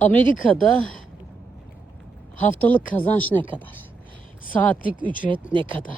Amerika'da haftalık kazanç ne kadar? Saatlik ücret ne kadar?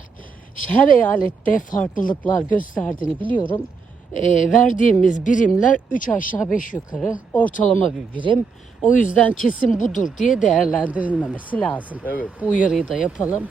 Her eyalette farklılıklar gösterdiğini biliyorum. Ee, verdiğimiz birimler 3 aşağı 5 yukarı ortalama bir birim. O yüzden kesin budur diye değerlendirilmemesi lazım. Evet. Bu uyarıyı da yapalım.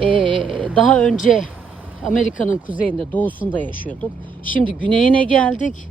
Ee, daha önce Amerika'nın kuzeyinde, doğusunda yaşıyorduk. Şimdi güneyine geldik.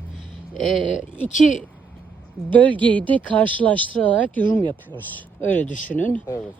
Ee, iki bölgeyi de karşılaştırarak yorum yapıyoruz. Öyle düşünün. Evet.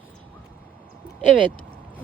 Evet.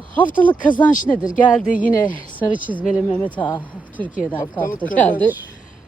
Haftalık kazanç nedir? Geldi yine sarı çizmeli Mehmet Ağa Türkiye'den Haftalık kalktı kazanç geldi.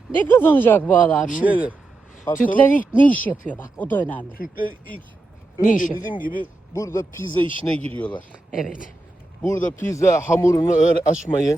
Ne kazanacak bu adam şimdi? Nedir? Haftalık Türkler ilk ne iş yapıyor bak o da önemli. Türkler ilk Ne işi? dediğim gibi burada pizza işine giriyorlar. Evet. Burada pizza hamurunu açmayı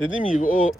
dediğim gibi o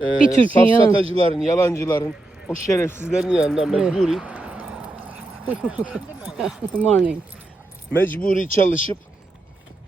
e, Bir Türk'ün safsatacıların, yalancıların, o şerefsizlerin yanında mecburi Good morning. mecburi çalışıp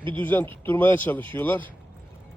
bir düzen tutturmaya çalışıyorlar.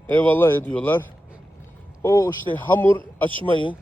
Eyvallah ediyorlar. O işte hamur açmayı,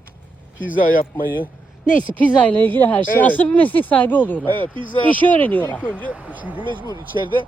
pizza yapmayı. Neyse pizza ile ilgili her şey. Evet. Aslında bir meslek sahibi oluyorlar. Evet, pizza İşi öğreniyorlar. İlk önce çünkü mecbur içeride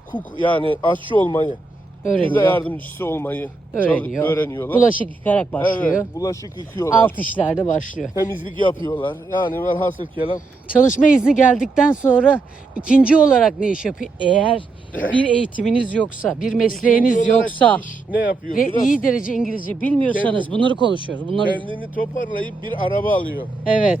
kuk yani aşçı olmayı, Öğreniyor. yardımcısı olmayı öğreniyor. çalı- öğreniyorlar. Bulaşık yıkarak başlıyor. Evet, bulaşık yıkıyorlar. Alt işlerde başlıyor. Temizlik yapıyorlar. Yani velhasıl kelam Çalışma izni geldikten sonra ikinci olarak ne iş yapıyor? Eğer bir eğitiminiz yoksa, bir mesleğiniz İkinci yoksa ne yapıyor? ve Biraz iyi derece İngilizce bilmiyorsanız Kendi- bunları konuşuyoruz. Bunları kendini toparlayıp bir araba alıyor. evet.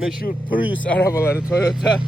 Meşhur Prius arabaları Toyota.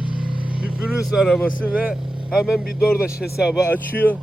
Bir Prius arabası ve hemen bir DoorDash hesabı açıyor.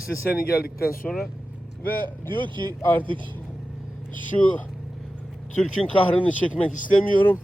SSN'i geldikten sonra ve diyor ki artık şu Türk'ün kahrını çekmek istemiyorum.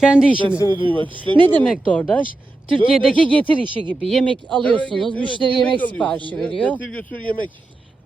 Kendi işimi. Sesini duymak istemiyorum. Ne demek DoorDash? Türkiye'deki DoorDash- getir işi gibi. Yemek Evet, alıyorsunuz, evet, müşteri yemek, alıyorsun siparişi ya. veriyor. Getir götür yemek.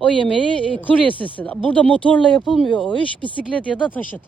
O yemeği e, kuryesisin. Burada motorla yapılmıyor o iş. Bisiklet ya da taşıt.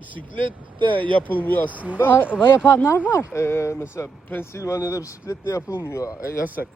Bisiklet de yapılmıyor aslında. Araba yapanlar var. Ee, mesela Pensilvanya'da bisikletle yapılmıyor. E, yasak.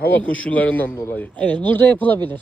Hava koşullarından dolayı. Evet burada yapılabilir.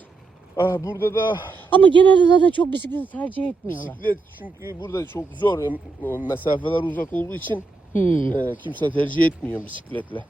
Ah, burada da Ama genelde zaten çok bisikleti tercih etmiyorlar. bisiklet çünkü burada çok zor. Em- Mesafeler uzak olduğu için Hmm. e, kimse tercih etmiyor bisikletle.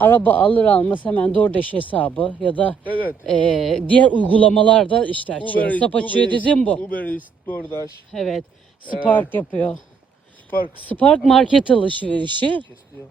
Araba alır almaz hemen DoorDash hesabı ya da Evet. e, diğer uygulamalarda işte açıyor. Uber Hesap açıyor Uber Eats, dedim bu. Uber Eats, DoorDash, Evet. Spark yapıyor. Spark. Spark market alışverişi. Kesiyor.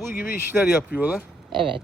Bu gibi işler yapıyorlar. Evet.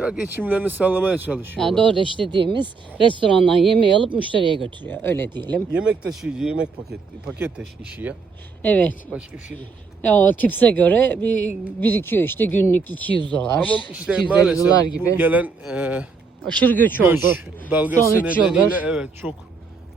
Ya geçimlerini sağlamaya çalışıyorlar. Yani DoorDash dediğimiz restorandan yemeği alıp müşteriye götürüyor. Öyle diyelim. Yemek taşıyıcı, yemek paket, paket taşı işi ya. Evet. Başka bir şey değil. Ya o tipse göre bir birikiyor işte günlük 200 dolar. Ama işte 250 maalesef dolar bu gibi. gelen e, Aşırı göç, göç oldu. dalgası Son üç nedeniyle yıldır. evet çok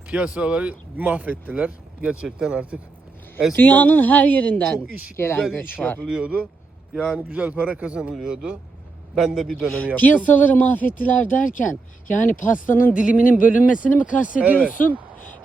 piyasaları mahvettiler. Gerçekten artık eskiden Dünyanın her yerinden çok iş, gelen güzel göç iş var. yapılıyordu. Yani güzel para kazanılıyordu. Ben de bir dönem yaptım. Piyasaları mahvettiler derken yani pastanın diliminin bölünmesini mi kastediyorsun?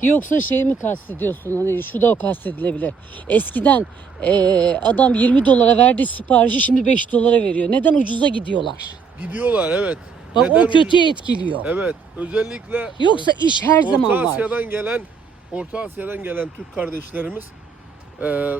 Yoksa şey mi kastediyorsun? Hani şu da o kastedilebilir. Eskiden eee, adam 20 dolara verdiği siparişi şimdi 5 dolara veriyor. Neden ucuza gidiyorlar? Gidiyorlar evet. Bak Neden o kötü ucuz- etkiliyor. Evet özellikle Yoksa iş her Orta zaman var. Asya'dan gelen Orta Asya'dan gelen Türk kardeşlerimiz e,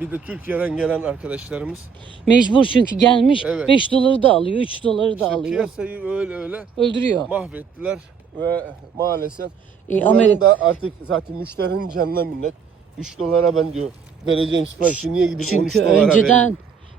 bir de Türkiye'den gelen arkadaşlarımız Mecbur çünkü gelmiş Evet. 5 doları da alıyor, 3 doları da işte alıyor. piyasayı öyle öyle Öldürüyor. mahvettiler ve maalesef E, bunların Amerika da artık zaten müşterinin canına minnet. 3 dolara ben diyor vereceğim siparişi niye gidip 13 Çünkü dolara vereyim? önceden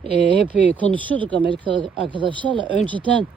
e, hep e, konuşuyorduk Amerikalı arkadaşlarla. Önceden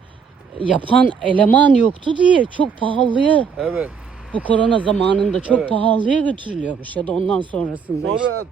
yapan eleman yoktu diye çok pahalıya Evet. bu korona zamanında çok Evet. pahalıya götürülüyormuş ya da ondan sonrasında işte. Sonra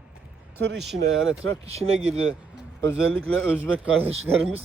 tır işine yani trak işine girdi. Özellikle Özbek kardeşlerimiz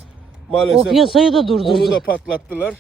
O maalesef piyasayı da durdurdu. onu da patlattılar.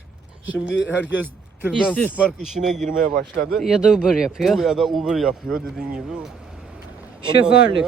Şimdi herkes tırdan İşsiz. Spark işine girmeye başladı. Ya da Uber yapıyor. Uber ya da Uber yapıyor dediğin gibi. Ondan Şoförlük.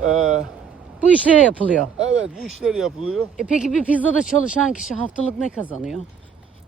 sonra, e, Bu işlere yapılıyor. evet bu işler yapılıyor. E peki bir pizzada çalışan kişi haftalık ne kazanıyor?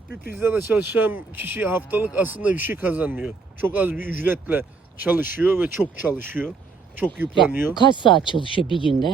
Bir pizzada çalışan kişi haftalık aslında bir şey kazanmıyor. Çok az bir ücretle çalışıyor ve çok çalışıyor. Çok Ya, yıpranıyor. kaç saat çalışıyor bir günde?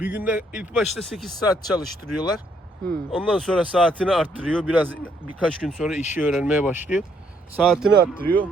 Bir günde ilk başta 8 saat çalıştırıyorlar. Hmm. Ondan sonra saatini arttırıyor. Biraz birkaç gün sonra işi öğrenmeye başlıyor. Saatini arttırıyor.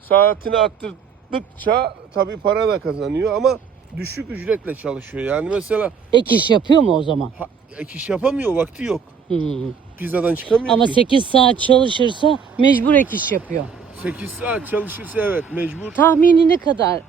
Saatini arttırdıkça tabii para da kazanıyor ama düşük ücretle çalışıyor. Yani mesela Ek iş yapıyor mu o zaman? ha, ek iş yapamıyor, vakti yok. Hmm. Pizzadan çıkamıyor Ama ki. 8 saat çalışırsa mecbur ek iş yapıyor. 8 saat çalışırsa evet mecbur. Tahmini ne kadar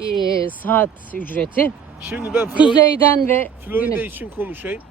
e, saat ücreti? Şimdi ben Flor- Kuzeyden ve Florida güney. için konuşayım.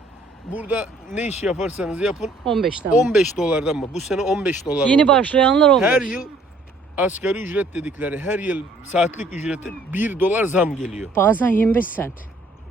Burada ne iş yaparsanız yapın 15'ten. 15 dolardan mı? Bu sene 15 dolar. Yeni oldu. başlayanlar 15. Her yıl asgari ücret dedikleri her yıl saatlik ücreti 1 dolar zam geliyor. Bazen 25 sent.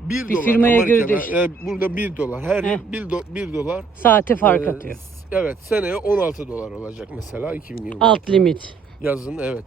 1 Bir dolar. firmaya göre değişiyor. e, burada 1 dolar. Her Heh. yıl 1, do, 1 dolar. Saate fark Ee, atıyor. Evet seneye 16 dolar olacak mesela 2020. Alt limit. Yazın evet.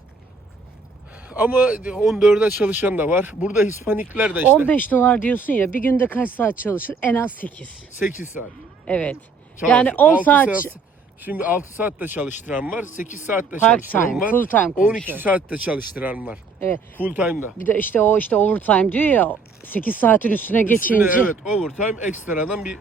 Ama 14'e çalışan da var. Burada Hispanikler de işte 15 dolar diyorsun ya bir günde kaç saat çalışır? En az 8. 8 saat. Evet. Çalış- Yani 10 altı saat Şimdi 6 saatte çalıştıran var, 8 saatte part çalıştıran time, var. full time 12 konuşuyoruz. saatte çalıştıran var. Evet. Full time'da. Bir de işte o işte overtime diyor ya 8 saatin üstüne geçince Üstüne evet overtime ekstradan bir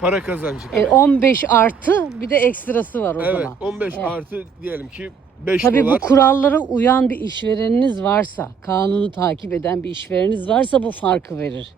para kazancı. e, demek. 15 artı bir de ekstrası var o evet zaman. 15 Evet. artı diyelim ki 5 Tabii dolar. bu kurallara uyan bir işvereniniz varsa, kanunu takip eden bir işvereniniz varsa bu farkı verir.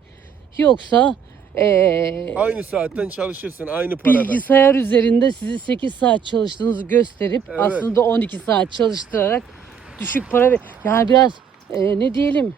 Yoksa eee, Aynı saatten çalışırsın aynı paradan. bilgisayar üzerinde sizi 8 saat çalıştığınızı gösterip Evet. aslında 12 saat çalıştırarak düşük para ver. Yani biraz eee, ne diyelim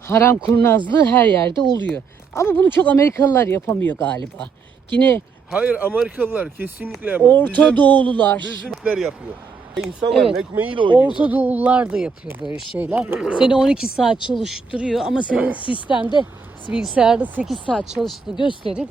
haram kurnazlığı her yerde oluyor. Ama bunu çok Amerikalılar yapamıyor galiba. Yine Hayır Amerikalılar kesinlikle yapmıyor. Orta Bizim- Doğulular, Bizimkiler yapıyor. İnsanların Evet. ekmeğiyle oynuyorlar. Orta Doğulular da yapıyor böyle şeyler. Seni 12 saat çalıştırıyor ama senin sistemde bilgisayarda 8 saat çalıştığını gösterip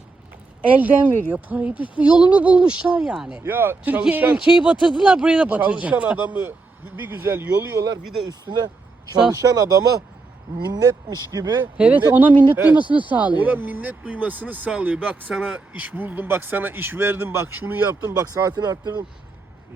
elden veriyor parayı. Bir yolunu bulmuşlar yani. Ya Türkiye çalışan, ülkeyi batırdılar buraya da çalışan batıracaklar. adamı bir- bir güzel yoluyorlar bir de üstüne çalışan adama minnetmiş gibi. Evet minnet- ona minnet Evet. duymasını sağlıyor. Ona minnet duymasını sağlıyor. Bak sana iş buldum, bak sana iş verdim, bak şunu yaptım, bak saatini arttırdım.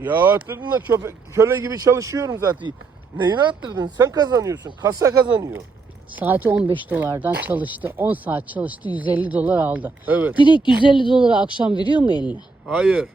Ya arttırdın da köpe, köle gibi çalışıyorum zaten. Neyini arttırdın? Sen kazanıyorsun. Kasa kazanıyor. Saati 15 dolardan çalıştı. 10 saat çalıştı 150 dolar aldı. Evet. Direkt 150 doları akşam veriyor mu eline? Hayır.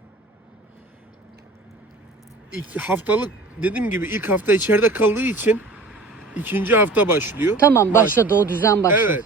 İki haftalık dediğim gibi ilk hafta içeride kaldığı için ikinci hafta başlıyor. Tamam Baş- başladı o düzen başladı. Evet.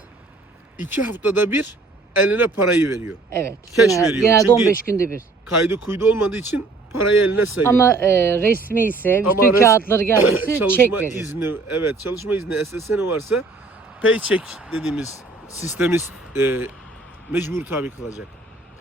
İki haftada bir eline parayı veriyor. Evet. Keş Genel- veriyor. Genelde Çünkü- 15 günde bir. Kaydı kuydu olmadığı için parayı eline sayıyor. Ama e, resmi ise Ama bütün res- kağıtları gelmesi çalışma çek veriyor. izni evet çalışma izni SSN'i varsa paycheck dediğimiz sistemi e, mecbur tabi kılacak.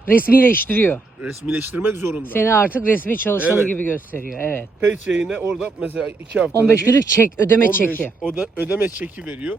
Resmileştiriyor. Resmileştirmek zorunda. Seni artık resmi çalışanı Evet. gibi gösteriyor. Evet. Paycheck'ine orada mesela iki haftada 15 bir günlük çek, ödeme 15 çeki. O da ödeme çeki veriyor.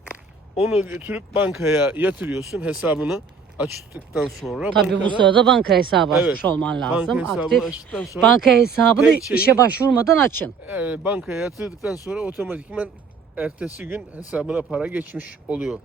Onu götürüp bankaya yatırıyorsun hesabını açtıktan sonra. Tabii bu bankada- sırada banka hesabı açmış Evet, olman lazım. Banka hesabını Aktif. açtıktan sonra Banka hesabını Paycheck'i- işe başvurmadan açın. e, bankaya yatırdıktan sonra otomatikman ertesi gün hesabına para geçmiş oluyor.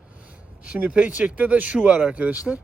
Şimdi Paycheck'te de şu var arkadaşlar.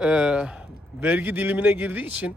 E, vergi dilimine girdiği için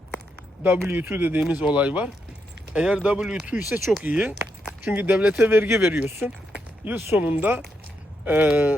W2 dediğimiz olay var. Eğer W2 ise çok iyi. Çünkü devlete vergi veriyorsun. Yıl sonunda e,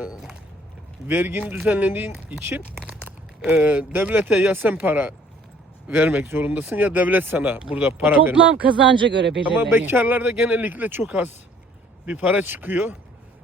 vergini düzenlediğin için e, devlete ya sen para vermek zorundasın ya devlet sana burada para vermek Toplam kazanca göre belirleniyor. ama bekarlarda genellikle çok az bir para çıkıyor.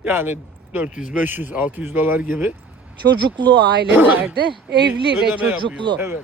Yani 400, 500, 600 dolar gibi. Çocuklu ailelerde evli ve çocuklu. yapıyor. Evet.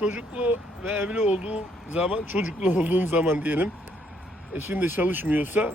Çocuklu ve evli olduğu zaman, çocuklu olduğun zaman diyelim. E şimdi çalışmıyorsa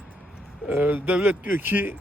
e, devlet diyor ki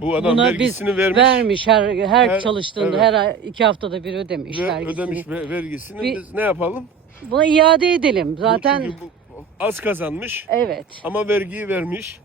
bu adam Buna vergisini biz vermiş vermiş her, her, Her- çalıştığında evet. her ay iki haftada bir ödemiş ve vergisini. ödemiş ve vergisini Bir- biz ne yapalım? Buna iade edelim. Bu Zaten çünkü bu az kazanmış evet. ama vergiyi vermiş,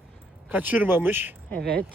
kaçırmamış. Evet.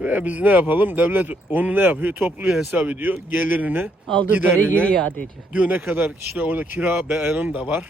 Ve biz ne yapalım? Devlet onu ne yapıyor? Topluyor hesap ediyor. Gelirini Aldığı parayı Giderini- geri iade ediyor. diyor ne kadar işte orada kira beyanın da var.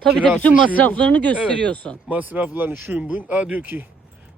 Tabii de Kirası, bütün şuyu, bu. masraflarını gösteriyorsun. Masraflarını şuyun buyun. Aa diyor ki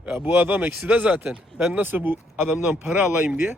ya bu adam ekside zaten. Ben nasıl bu adamdan para alayım diye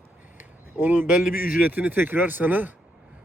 onun belli bir ücretini tekrar sana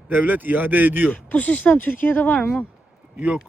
devlet iade ediyor. Bu sistem Türkiye'de var mı? Yok.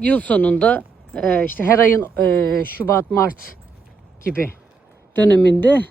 Yıl sonunda e, işte her ayın e, Şubat, Mart gibi döneminde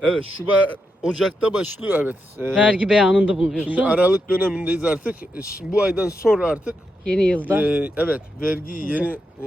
Evet Şubat Ocak'ta başlıyor evet. Ee, vergi beyanında bulunuyorsun. Şimdi Aralık dönemindeyiz artık. E, Şimdi bu aydan sonra artık Yeni yılda. Ee, evet, vergi yeni e,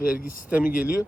vergi sistemi geliyor.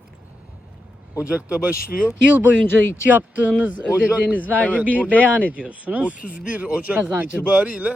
Ocak'ta başlıyor. Yıl boyunca hiç yaptığınız, Ocak- ödediğiniz vergi evet, bir Ocak- beyan ediyorsunuz. 31 Ocak Kazancınız. itibariyle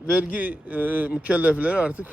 vergi e, mükellefleri artık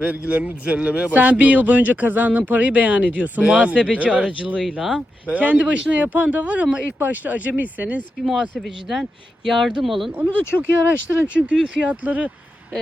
vergilerini düzenlemeye başlıyor. Sen bir yıl boyunca kazandığın parayı beyan ediyorsun Beyan muhasebeci evet. aracılığıyla. Beyan Kendi başına ediyorsun. yapan da var ama ilk başta acemiyseniz bir muhasebeciden yardım alın. Onu da çok iyi araştırın çünkü fiyatları e,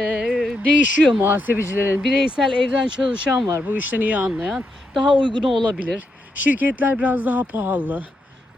değişiyor muhasebecilerin. Bireysel evden çalışan var bu işten iyi anlayan. Daha uygunu olabilir. Şirketler biraz daha pahalı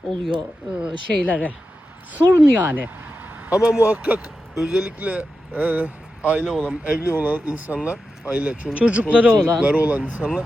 oluyor e, şeylere. Sorun yani. Ama muhakkak özellikle e, aile olan, evli olan insanlar, aile, çocuk, Çocukları çoluk olan. çocukları olan insanlar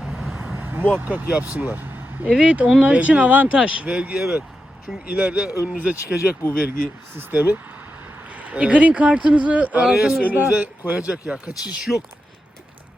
muhakkak yapsınlar. Evet onlar Vergi- için avantaj. Vergi evet. Çünkü ileride önünüze çıkacak bu vergi sistemi. E, green kartınızı RS aldığınızda önünüze koyacak ya. Kaçış yok.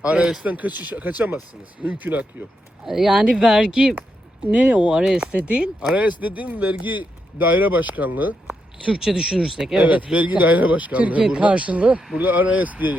RS'ten kaçış kaçamazsınız. Mümkünat yok. yani vergi ne o RS dediğin? RS dediğim vergi daire başkanlığı. Türkçe düşünürsek Evet, evet. vergi daire başkanlığı Türkiye burada. karşılığı Burada RS diye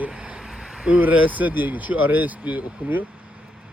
IRS diye geçiyor. RS diye okunuyor.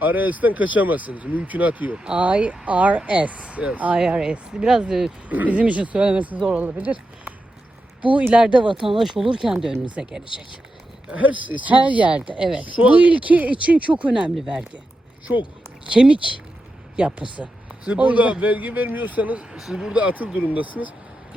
RS'ten kaçamazsınız. Mümkünatı yok. IRS. Evet. IRS. Biraz e, bizim için söylemesi zor olabilir. Bu ileride vatandaş olurken de önünüze gelecek. Her siz Her yerde evet. Şu Bu ülke için çok önemli vergi. çok. Kemik yapısı. Siz O burada yüzden- vergi vermiyorsanız siz burada atıl durumdasınız.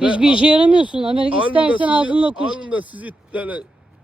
Hiçbir işe yaramıyorsun. Amerika istersen sizi- ağzınla kuş Anında sizi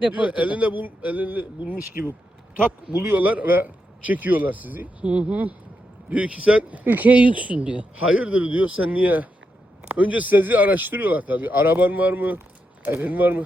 böyle diyor, deportada. eline, bul, elini bulmuş gibi tak buluyorlar ve çekiyorlar sizi. Hı hı. Diyor ki sen Ülkeye yüksün diyor. hayırdır diyor sen niye? Önce sizi araştırıyorlar tabii. Araban var mı? Evin var mı?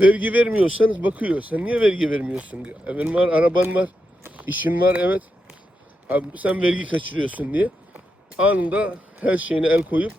Vergi vermiyorsanız bakıyor. Sen niye vergi vermiyorsun diyor. Evin var, araban var, işin var evet. Abi sen vergi kaçırıyorsun diye. Anında her şeyine el koyup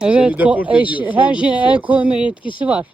Evet, deport ko- eş- ediyor, her sorgusu şeye el var. koyma yetkisi var.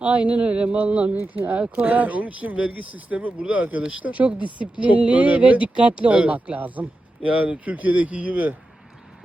Aynen öyle malına mülküne koyar. Onun için vergi sistemi burada arkadaşlar. Çok disiplinli Çok önemli. ve dikkatli Evet. olmak lazım. Yani Türkiye'deki gibi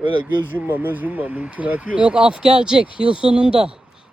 öyle göz yumma, möz yumma mümkünatı yok. Yok af gelecek yıl sonunda.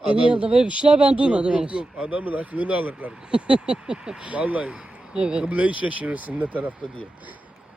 Yeni yılda böyle bir şeyler ben duymadım yok, yok, yok. Adamın aklını alırlar. Vallahi Evet, kıbleyi şaşırırsın ne tarafta diye.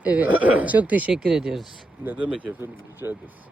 evet. Çok teşekkür ediyoruz. Ne demek efendim rica ederiz.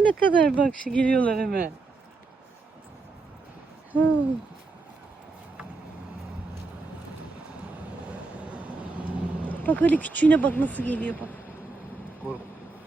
Ay ne kadar bak şu geliyorlar hemen. Bak öyle küçüğüne bak nasıl geliyor bak. Kork.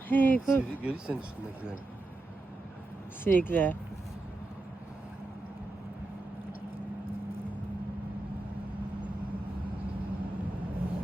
He kork. Görürsen üstündekileri. Sinekler.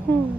Hı.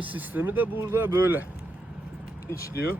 Smart sistemi de burada böyle işliyor.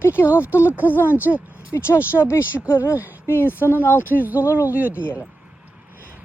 Peki haftalık kazancı 3 aşağı 5 yukarı bir insanın 600 dolar oluyor diyelim.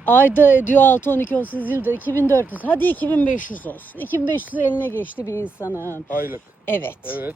Ayda diyor 6 12 18 20 2400. Hadi 2500 olsun. 2500 eline geçti bir insanın. Aylık. Evet. Evet.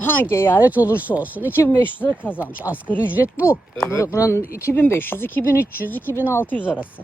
Hangi eyalet olursa olsun 2500 lira kazanmış. Asgari ücret bu. Evet. Bur- Buranın 2500, 2300, 2600 arası.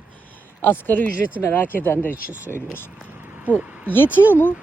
Asgari ücreti merak edenler için söylüyoruz. Bu yetiyor mu?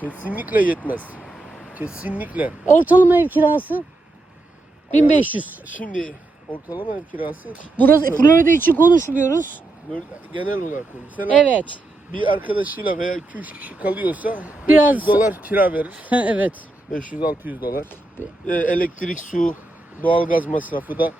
Kesinlikle yetmez. Kesinlikle. Ortalama ev kirası 1500. Şimdi ortalama ev kirası Burası Florida için konuşmuyoruz. genel olarak konuşuyor. Mesela Evet. bir arkadaşıyla veya 2-3 kişi kalıyorsa Biraz- 500 dolar kira verir. evet. 500-600 dolar. E, elektrik, su, doğalgaz masrafı da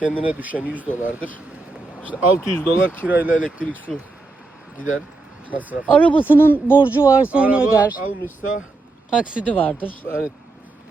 kendine düşen 100 dolardır. İşte 600 dolar kirayla elektrik, su gider masrafı. Arabasının borcu varsa onu Araba öder. almışsa Taksidi vardır. yani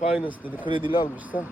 finance dedi krediyle almışsa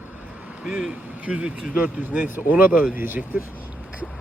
bir 200 300 400 neyse ona da ödeyecektir.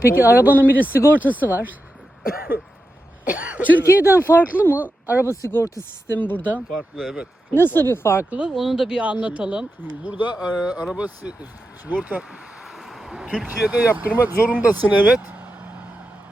Peki Oldu mu? arabanın bir de sigortası var. Türkiye'den farklı mı araba sigorta sistemi burada? Farklı evet. çok Nasıl farklı. bir farklı? Onu da bir anlatalım. Şimdi Burada e, araba si- sigorta Türkiye'de yaptırmak zorundasın evet.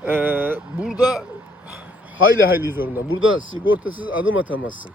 E, burada hayli hayli zorunda. Burada sigortasız adım atamazsın.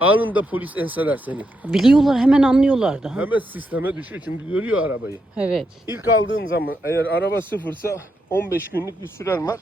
Anında polis enseler seni. Biliyorlar hemen anlıyorlar da. Hemen sisteme düşüyor çünkü görüyor arabayı. Evet. İlk aldığın zaman eğer araba sıfırsa 15 günlük bir süren var.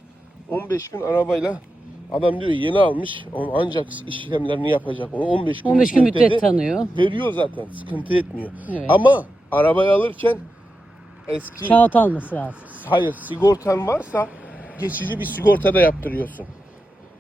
15 gün arabayla adam diyor yeni almış ancak işlemlerini yapacak. O 15 gün 15 gün müddet tanıyor. veriyor zaten. Sıkıntı etmiyor. Evet. Ama arabayı alırken eski Kağıt alması lazım. hayır sigortan varsa geçici bir sigorta da yaptırıyorsun.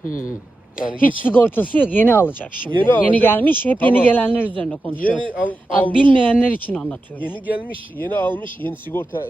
Hmm. Yani Hiç sigortası yok. Yeni alacak şimdi. Yeni Yeni, alacak. gelmiş. Hep yeni Ama gelenler üzerine konuşuyoruz. yeni al, Abi almış, bilmeyenler için anlatıyoruz. yeni gelmiş, yeni almış, yeni sigorta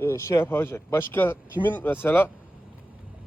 e, şey yapacak. Başka kimin mesela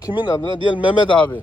kimin adına diyelim Mehmet abi.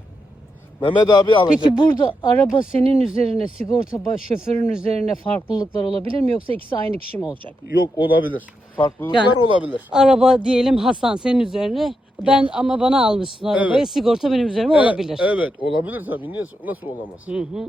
Mehmet abi alacak. Peki burada araba senin üzerine, sigorta ba- şoförün üzerine farklılıklar olabilir mi yoksa ikisi aynı kişi mi olacak? Yok olabilir. Farklılıklar Yani- olabilir. Araba diyelim Hasan senin üzerine. Ben ama bana almışsın arabayı. Evet. Sigorta benim üzerime E- olabilir. Evet olabilir tabii. Niye nasıl olamaz? Hı hı.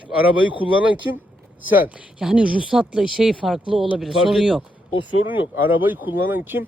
Çünkü arabayı kullanan kim? Sen. Yani ruhsatla şey farklı olabilir. Fark sorun et- yok. O sorun yok. Arabayı kullanan kim?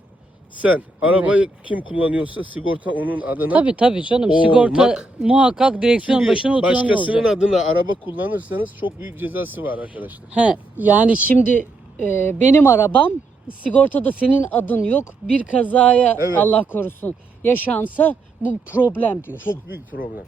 Sen. Arabayı kim kullanıyorsa sigorta onun adına. Tabii tabii canım. Olmak- Sigorta muhakkak direksiyon Çünkü başına oturan başkasının olacak. adına araba kullanırsanız çok büyük cezası var arkadaşlar. He, yani şimdi e, benim arabam sigortada senin adın yok. Bir kazaya Evet. Allah korusun yaşansa bu problem diyor. Çok büyük problem.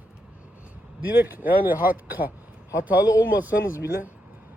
Direkt yani hat, ka- hatalı olmasanız bile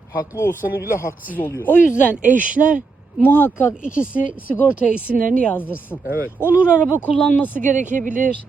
haklı olsanız bile haksız oluyorsun. O yüzden eşler muhakkak ikisi sigortaya isimlerini yazdırsın. Evet. Olur araba kullanması gerekebilir.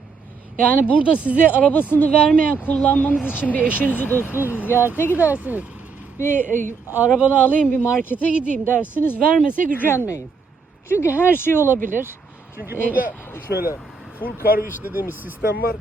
Yani burada size arabasını vermeyen kullanmanız için bir eşinizi dostunuzu ziyarete gidersiniz. Bir e, arabanı alayım bir markete gideyim dersiniz. Vermese gücenmeyin. Çünkü her şey olabilir. Çünkü burada şöyle full karviş dediğimiz sistem var.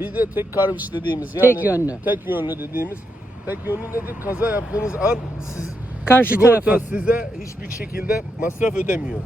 Bir de tek karviş dediğimiz yani Tek yönlü. Tek yönlü dediğimiz. Tek yönlü nedir? Kaza yaptığınız an siz Karşı sigorta tarafa. size hiçbir şekilde masraf ödemiyor.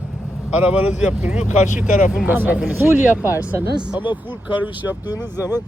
Arabanızı yaptırmıyor. Karşı tarafın Ama masrafını full çekiyor. yaparsanız Ama full karviş yaptığınız zaman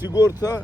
sigorta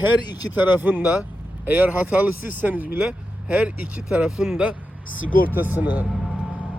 her iki tarafında eğer hatalı sizseniz bile her iki tarafın da sigortasını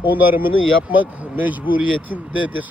onarımını yapmak mecburiyetindedir.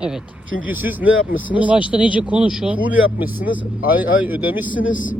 evet. Çünkü siz ne yapmışsınız? Bunu baştan iyice konuşun. Full yapmışsınız. Ay ay ödemişsiniz.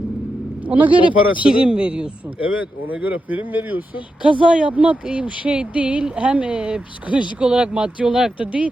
Ona göre o parasını- prim veriyorsun. Evet ona göre prim veriyorsun. Kaza yapmak iyi bir şey değil. Hem e, psikolojik olarak maddi olarak da değil.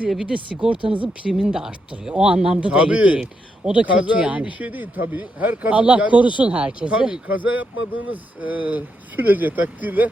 Bir de sigortanızın primini de arttırıyor. O anlamda da Tabii. iyi değil. O da kötü Kaza iyi yani. bir şey değil tabii. Her kaza Allah yani- korusun herkesi. Tabii kaza yapmadığınız e, sürece takdirde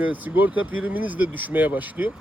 e, sigorta priminiz de düşmeye başlıyor.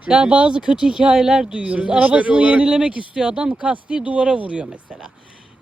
Çünkü Yani bazı kötü hikayeler duyuyoruz. Arabasını olarak- yenilemek istiyor adam kasti duvara vuruyor mesela.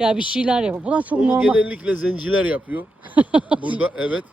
Ya bir şeyler yapıyor. Bunlar çok onu normal. genellikle zenciler yapıyor. Burada evet.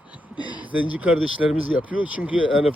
Zenci kardeşlerimiz yapıyor. Çünkü yani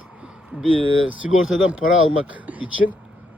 bir e, sigortadan para almak için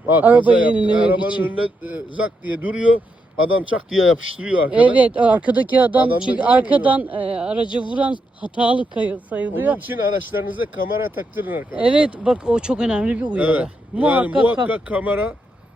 Aa, kaza Arabayı yaptı. yenilemek Arabanın için. önüne e, zak diye duruyor. Adam çak diye yapıştırıyor arkadan. Evet arkadaki adam, Adam da çünkü görmüyor. arkadan e, aracı vuran hatalı kay- sayılıyor. Onun için araçlarınıza kamera taktırın arkadaşlar. Evet bak o çok önemli bir uyarı. Evet. Muhakkak, yani muhakkak kamera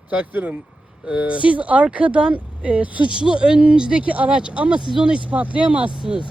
taktırın. Ee, Siz arkadan e, suçlu önünüzdeki araç ama siz onu ispatlayamazsınız.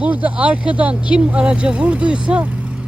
Burada arkadan kim araca vurduysa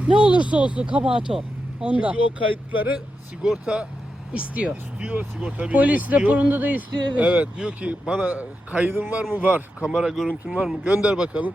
ne olursa olsun kabahat o. Onda çünkü o kayıtları sigorta istiyor. istiyor, sigorta Polis istiyor. raporunda da istiyor evet. Evet diyor ki bana kaydın var mı? Var. Kamera görüntün var mı? Gönder bakalım.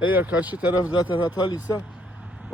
Eğer karşı taraf zaten hatalıysa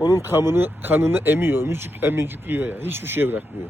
onun kanını kanını emiyor, ömücük emicikliyor ya. Hiçbir şey bırakmıyor.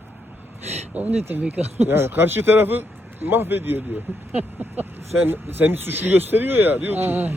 O ne demek? Yani karşı tarafı mahvediyor diyor. Sen seni suçlu gösteriyor ya diyor ki. Ay.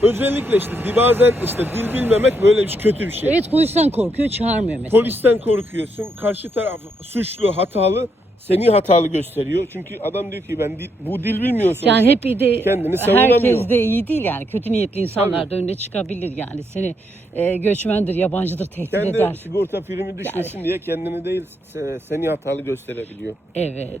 Özellikle işte bazen işte dil bilmemek böyle bir kötü bir şey. Evet polisten korkuyor çağırmıyor mesela. Polisten korkuyorsun. Karşı taraf suçlu, hatalı seni hatalı gösteriyor. Çünkü adam diyor ki ben dil- bu dil bilmiyorsun. Yani hep iyi de Kendini savunamıyor. herkes de iyi değil yani. Kötü niyetli insanlar da önüne çıkabilir yani. Seni e, göçmendir, yabancıdır tehdit Kendi eder. sigorta primi düşmesin diye kendini değil se- seni hatalı gösterebiliyor. Evet.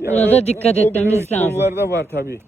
Yani Buna da o- dikkat o etmemiz günlük lazım. konularda var tabii.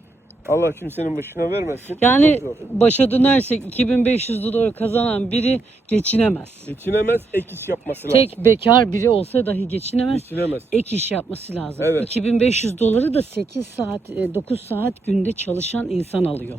Allah kimsenin başına vermesin. Yani Çok zor. başa dönersek 2500 dolar kazanan biri geçinemez. geçinemez, ek iş yapması lazım. Tek bekar biri olsa dahi geçinemez. Geçinemez. Ek iş yapması lazım. Evet. 2500 doları da 8 saat, e, 9 saat günde çalışan insan alıyor.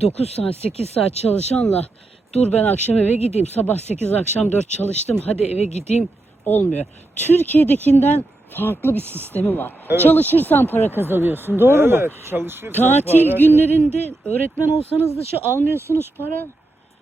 9 saat, 8 saat çalışanla dur ben akşam eve gideyim, sabah 8 akşam 4 çalıştım hadi eve gideyim olmuyor. Türkiye'dekinden farklı bir sistemi var. Evet. Çalışırsan para kazanıyorsun doğru mu? Evet, çalışırsan Tatil para- günlerinde öğretmen olsanız da şu almıyorsunuz para.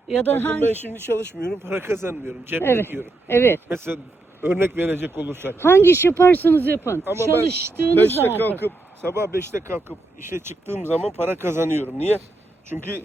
Ya da Bakın hangi? ben şimdi çalışmıyorum, para kazanmıyorum. Cepte Evet. diyorum. Evet. Mesela örnek verecek olursak. Hangi iş yaparsanız yapın. Ama ben Çalıştığınız 5'te zaman. kalkıp sabah 5'te kalkıp işe çıktığım zaman para kazanıyorum. Niye? Çünkü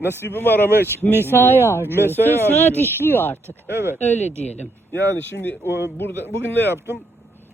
nasibimi aramaya çıkmışım. mesai diyor. harcıyorsun. Mesai Saat harcıyorum. işliyor artık. Evet. Öyle diyelim. Yani şimdi burada bugün ne yaptım?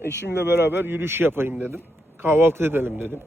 Eşimle beraber yürüyüş yapayım dedim. Kahvaltı edelim dedim.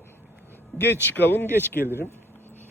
Geç çıkalım, geç gelirim.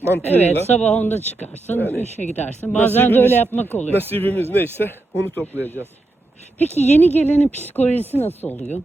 Mantığıyla. Evet sabah onda çıkarsın Yani işe gidersin. Bazen de nasibimiz- öyle yapmak oluyor. Nasibimiz neyse onu toplayacağız. Peki yeni gelenin psikolojisi nasıl oluyor?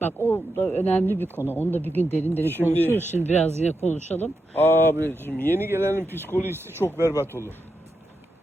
Bak o da önemli bir konu. Onu da bir gün derin derin Şimdi- konuşuruz. Şimdi biraz yine konuşalım. Abicim yeni gelenin psikolojisi çok berbat olur.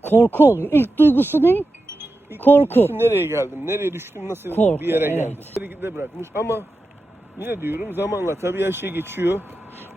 Korku oluyor. İlk duygusu ne? İlk Korku. düştüm, Nereye geldim? Nereye düştüm? Nasıl Korku, bir yere evet. geldim? Nereye bırakmış ama yine diyorum zamanla tabii her şey geçiyor.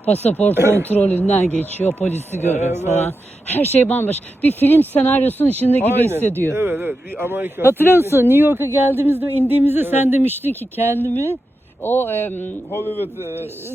Pasaport kontrolünden geçiyor. Polisi görüyor Evet. falan. Her şey bambaşka. Bir film senaryosunun içinde gibi Aynen. hissediyor. Evet evet bir Amerika. Hatırlıyor filmi, musun? New York'a geldiğimizde indiğimizde sen demiştin ki kendimi o em, Hollywood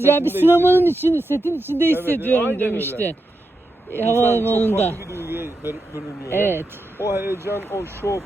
e, yani bir sinemanın için setin içinde hissediyorum aynen öyle. demişti. Havalimanında. Çok farklı bir duyguya bür- bürünüyor. Evet. O heyecan, o şok.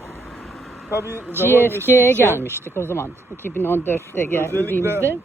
Tabii zaman GFK'ye geçtikçe gelmiştik o zaman. 2014'te geldiğimizde.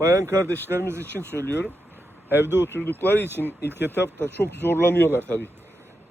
Bayan kardeşlerimiz için söylüyorum. Evde oturdukları için ilk etapta çok zorlanıyorlar tabii.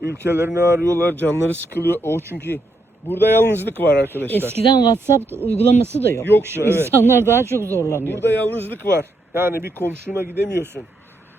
Ülkelerini arıyorlar, canları sıkılıyor. O çünkü burada yalnızlık var arkadaşlar. Eskiden WhatsApp uygulaması da yok. Yoktu, evet. İnsanlar daha çok zorlanıyor. Burada yalnızlık var. Yani bir komşuna gidemiyorsun.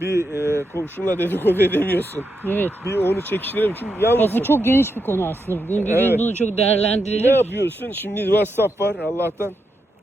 Bir e, komşunla dedikodu edemiyorsun. Evet. Bir onu çekiştiremiyorsun. Çünkü Bak yalnızsın. bu çok geniş bir konu aslında. Bugün bir gün Evet. bunu çok Ne değerlendirelim. yapıyorsun? Şimdi WhatsApp var Allah'tan.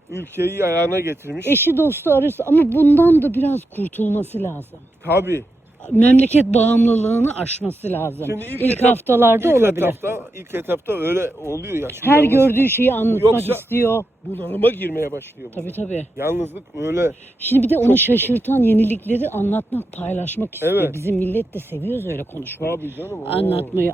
Ülkeyi ayağına getirmiş. Eşi dostu arıyorsa ama bundan da biraz kurtulması lazım. Tabii. Memleket bağımlılığını aşması lazım. Şimdi ilk ilk etap- haftalarda ilk olabilir. Etapta, ilk etapta öyle oluyor ya. Her yalnız gördüğü şeyi anlatmak Yoksa- istiyor. bunalıma girmeye başlıyor. bu. Tabii tabii. Yalnızlık öyle. Şimdi bir de onu Çok- şaşırtan yenilikleri anlatmak, paylaşmak istiyor. Evet. Bizim millet de seviyoruz öyle konuşmayı. Tabii canım. oo. Anlatmayı.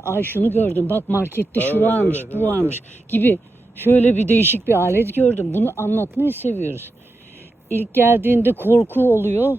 Ay şunu gördüm. Bak markette şu Evet, varmış, evet, bu evet, varmış gibi. Şöyle bir değişik bir alet gördüm. Bunu anlatmayı seviyoruz. İlk geldiğinde korku oluyor.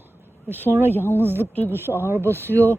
Sonra yalnızlık duygusu ağır basıyor.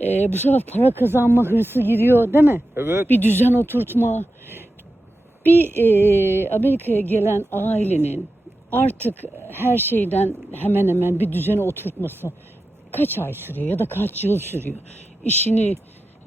Ee, bu sefer para kazanma hırsı giriyor değil mi? Evet. bir düzen oturtma. Bir e, Amerika'ya gelen ailenin artık her şeyden hemen hemen bir düzene oturtması kaç ay sürüyor ya da kaç yıl sürüyor? İşini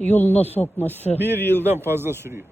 yoluna sokması Bir yıldan fazla sürüyor.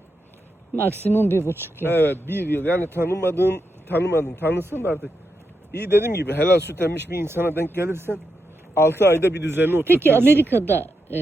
maksimum bir buçuk yıl. Evet bir yıl. Yani tanımadığın, tanımadın. Tanısın da artık. İyi dediğim gibi helal süt emmiş bir insana denk gelirsen 6 ayda bir düzenini oturtuyorsun. Peki Amerika'da e,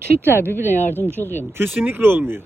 Türkler birbirine yardımcı oluyor mu? Kesinlikle olmuyor.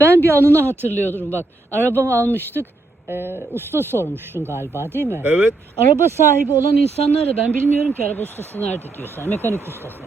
Ben bir anını hatırlıyorum bak. Arabamı almıştık. E, usta sormuştun galiba değil mi? Evet. Araba sahibi olan insanlar da ben bilmiyorum ki araba ustası nerede diyorsan. Mekanik ustası.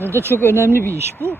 Burada çok önemli bir iş bu.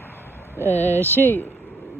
Ee, şey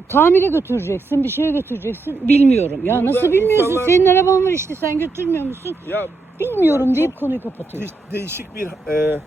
tamire götüreceksin, bir şeye götüreceksin. Bilmiyorum. Ya Burada nasıl bilmiyorsun? insanlar- Senin araban var işte sen götürmüyor musun? Ya Bilmiyorum Ya deyip konuyu kapatıyor. de- değişik bir e,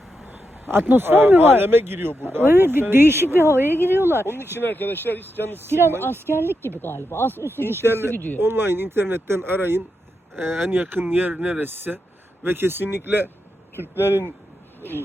Atmosfer mi var? aleme giriyor burada. Evet bir Atmosfere değişik bir giriyor. havaya giriyorlar. Onun için arkadaşlar hiç canınız Biraz sıkmayın. askerlik gibi galiba. Az üstü İnternet, gidiyor. online internetten arayın. Ee, en yakın yer neresi ve kesinlikle Türklerin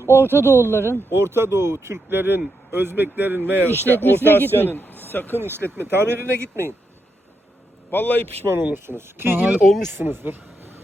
Orta Doğulların Orta Doğu, Türklerin, Özbeklerin veya İşletmesine Orta gitmeyin. Asya'nın sakın işletme tamirine gitmeyin. Vallahi pişman olursunuz. Ki il olmuşsunuzdur.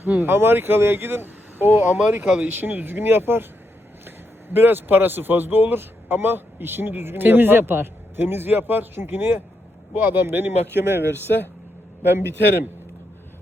Hı. Amerikalı'ya gidin. O Amerikalı işini düzgün yapar. Biraz parası fazla olur ama işini düzgün temiz yapar. yapar. Temiz yapar. Çünkü niye? Bu adam beni mahkemeye verse ben biterim.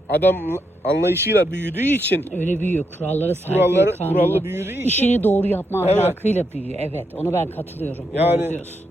Adam anlayışıyla büyüdüğü için Öyle büyüyor. Kurallara saygı, kuralları kanuna. kurallı büyüdüğü için İşini doğru yapma Evet. ahlakıyla büyüyor. Evet, ona ben katılıyorum. Doğru Yani- diyorsun.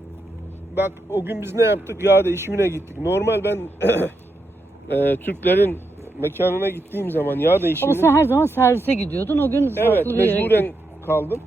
bak o gün biz ne yaptık? Yağ değişimine gittik. Normal ben e, Türklerin mekanına gittiğim zaman yağ Ama değişimine sen her zaman servise gidiyordun. O gün evet farklı bir yere mecburen gittin. kaldım.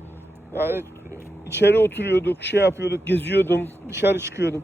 Yani içeri oturuyorduk, şey yapıyorduk, geziyordum, dışarı çıkıyordum.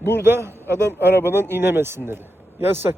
Burada adam arabadan inemesin dedi. Yasak.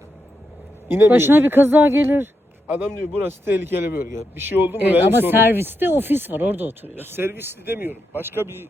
İnemiyor. Başına bir kaza gelir. Adam diyor burası tehlikeli bölge. Bir şey oldu mu Evet, benim ama sorun. serviste ofis var orada oturuyorsun. Servisli demiyorum. Başka bir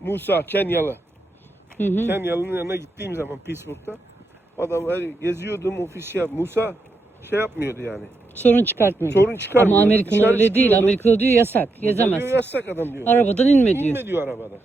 Musa Kenyalı. Hı hı. Kenyalı'nın yanına gittiğim zaman Pittsburgh'ta adam hani geziyordum ofis yap. Musa şey yapmıyordu yani. Sorun çıkartmıyor. Sorun çıkarmıyor. Ama Amerikalı Dışarı öyle değil. Amerikalı diyor yasak. Burada Gezemezsin. diyor yasak adam diyor. Arabadan inme diyor. İnme diyor arabadan.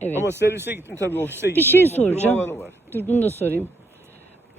Evet. Ama servise gittim tabii ofise gittim. şey Oturma soracağım. alanı var. Dur bunu da sorayım.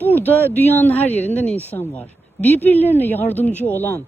Burada dünyanın her yerinden insan var. Birbirlerine yardımcı olan,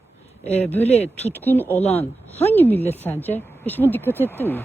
e, böyle tutkun olan hangi millet sence? Hiç bunu dikkat ettin mi?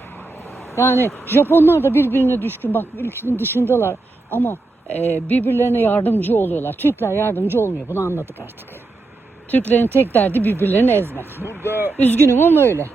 Yani Japonlar da birbirine düşkün. Bak ülkenin dışındalar ama e, birbirlerine yardımcı oluyorlar. Türkler yardımcı olmuyor. Bunu anladık artık. Türklerin tek derdi birbirlerini ezmek. Burada Üzgünüm ama öyle.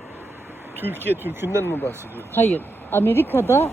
Türkiye Türk'ünden mi bahsediyor? Hayır. Amerika'da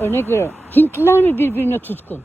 örnek veriyorum. Hintliler mi birbirine tutkun?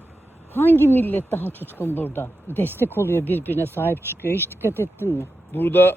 Hangi millet daha tutkun burada? Destek oluyor birbirine sahip çıkıyor. Hiç dikkat ettin mi? Burada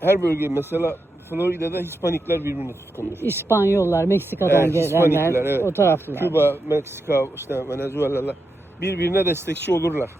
her bölge mesela Florida'da Hispanikler birbirine tutkundur. İspanyollar, Meksika'dan Evet, gelenler, Hispanikler, evet. o taraflılar. Küba, Meksika, işte Venezuela'lar birbirine destekçi olurlar.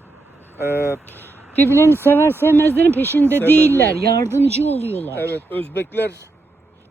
Ee, Birbirlerini sever sevmezlerin peşinde Sever- değiller. Yardımcı oluyorlar. evet Özbekler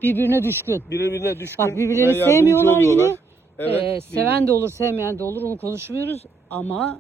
Birbirine düşkün. birbirine düşkün Bak birbirlerini sevmiyorlar oluyorlar. yine. Evet, Ee, seven de olur, sevmeyen de olur. Onu konuşmuyoruz. Ama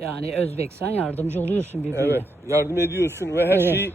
yani Özbeksen yardımcı oluyorsun birbirine. Evet, yardım ediyorsun ve her Evet. şeyi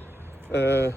e,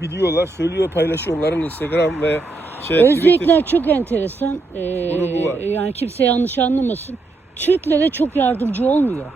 biliyorlar, söylüyor, paylaşıyor onların Instagram ve şey Özbekler Twitter. çok enteresan. Ee, Grubu var. Yani kimse yanlış anlamasın. Türklere çok yardımcı olmuyor.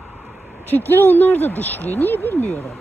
Türkleri onlar da dışlıyor. Niye bilmiyorum.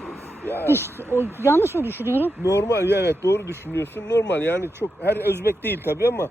Ya, Dış, o, yanlış mı düşünüyorum? normal, evet doğru düşünüyorsun. Normal yani çok her Özbek değil tabii ama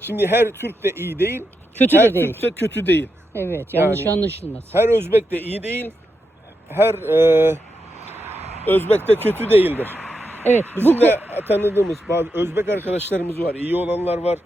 şimdi her Türk de iyi değil, Kötü her de değil. Türk de kötü değil. Evet yanlış Yani- anlaşılmasın. Her Özbek de iyi değil, her e, Özbek de kötü değildir. Evet Bizim bu de tanıdığımız bazı Özbek arkadaşlarımız var. iyi olanlar var.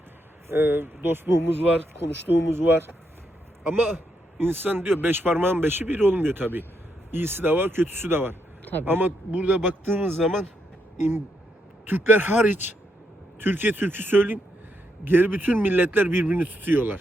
e, dostluğumuz var. Konuştuğumuz var. Ama insan diyor beş parmağın beşi bir olmuyor tabii. İyisi de var, kötüsü de var. tabii. Ama burada baktığımız zaman Türkler hariç Türkiye Türk'ü söyleyeyim. Geri bütün milletler birbirini tutuyorlar.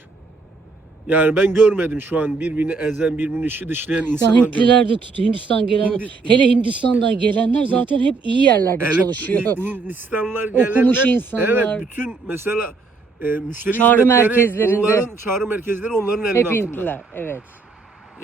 Yani ben görmedim şu an birbirini ezen, birbirini işi dışlayan ya insanlar. görmedim. Hintliler de tutuyor. Hindistan gelen Hindi- hele Hindistan'dan gelenler zaten hep iyi yerlerde Evet, çalışıyor. Hin- Hindistanlar Okumuş gelenler, insanlar. Evet bütün mesela e, müşteri Çağrı merkezlerinde. onların çağrı merkezleri onların elinin hep altında. Hintliler. Evet.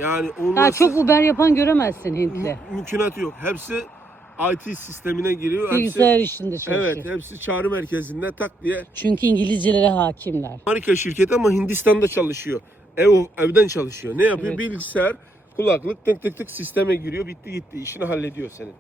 Yani Ya onlarsız çok Uber yapan göremezsin Hintli. mü- mümkünatı yok. Hepsi IT sistemine giriyor. Hepsi, Bilgisayar işinde çalışıyor. evet, hepsi çağrı merkezinde tak diye. Çünkü İngilizcelere hakimler. Amerika şirketi ama Hindistan'da çalışıyor. Ev evden çalışıyor. Ne yapıyor? Evet. Bilgisayar, kulaklık tık tık tık sisteme giriyor. Bitti gitti. İşini hallediyor senin.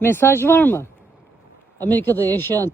Mesaj var mı? Amerika'da yaşayan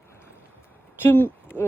tüm e,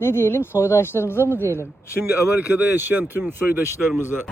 ne diyelim soydaşlarımıza mı diyelim? Şimdi Amerika'da yaşayan tüm soydaşlarımıza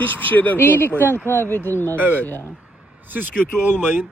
hiçbir şeyden korkmayın. İyilikten kaybedilmez Evet. ya. Siz kötü olmayın.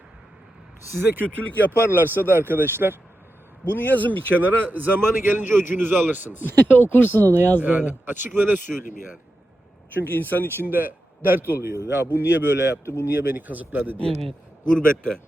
Size kötülük yaparlarsa da arkadaşlar bunu yazın bir kenara. Zamanı gelince öcünüzü alırsınız. Okursun onu yazdığını. Yani açık ve ne söyleyeyim yani. Çünkü insan içinde dert oluyor. Ya bu niye böyle yaptı? Bu niye beni kazıkladı diye. Evet. Gurbette.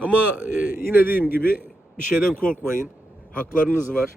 Ama e, yine dediğim gibi bir şeyden korkmayın. Haklarınız var.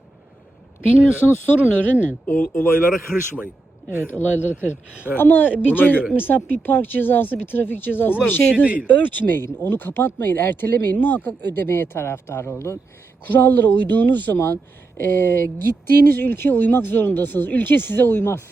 Bilmiyorsanız sorun öğrenin. O, olaylara karışmayın. Evet olayları karışık. Evet, Ama bir ce- göre. mesela bir park cezası, bir trafik cezası Onlar bir bir şey şeyde değil. örtmeyin. Onu kapatmayın, ertelemeyin. Muhakkak ödemeye taraftar olun. Kurallara uyduğunuz zaman e, gittiğiniz ülkeye uymak zorundasınız. Ülke size uymaz.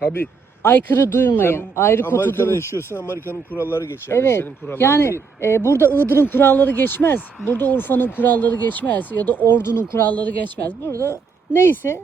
Tabii. Aykırı duymayın. Sen ayrı kotu Amerika'da durmayın. yaşıyorsan Amerika'nın kuralları geçer. Evet. Senin kuralların Yani değil. e, burada Iğdır'ın kuralları geçmez. Burada Urfa'nın kuralları geçmez. Ya da Ordu'nun kuralları geçmez. Burada neyse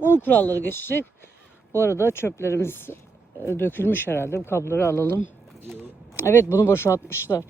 onun kuralları geçecek. Bu arada çöplerimiz e, dökülmüş herhalde. Bu kabları alalım. Evet bunu boşaltmışlar.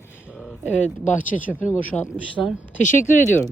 Evet bahçe çöpünü boşaltmışlar. Teşekkür ediyorum.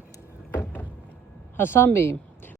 Hasan Bey'im.